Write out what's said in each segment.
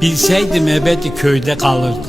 Bilseydim ebedi köyde kalırdım.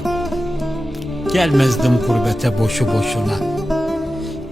Gelmezdim gurbete boşu boşuna.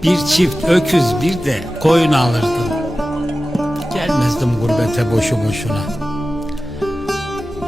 Bir çift öküz bir de koyun alırdım. Gelmezdim gurbete boşu boşuna.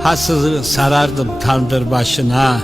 Hasızı sarardım tandır başına.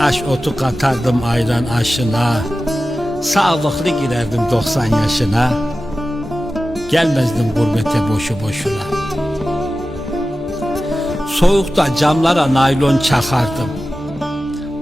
Aş otu katardım ayran aşına. Sağlıklı girerdim 90 yaşına. Gelmezdim gurbete boşu boşuna. Soğukta camlara naylon çakardım.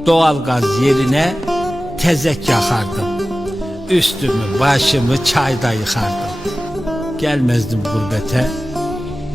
Doğalgaz yerine tezek yakardım. Üstümü başımı çayda yıkardım. Gelmezdim gurbete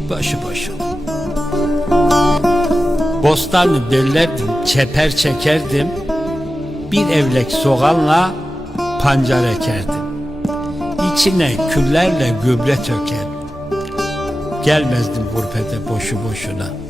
boşu boşuna. Bostanı bellerdim, çeper çekerdim. Bir evlek soğanla pancar ekerdim. İçine küllerle gübre tökerdim. Gelmezdim gurbete boşu boşuna.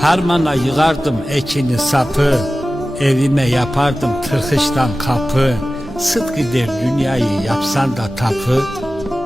Harmana yığardım ekini sapı, evime yapardım tırkıştan kapı. Sıtkı der dünyayı yapsan da tapı,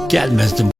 gelmezdim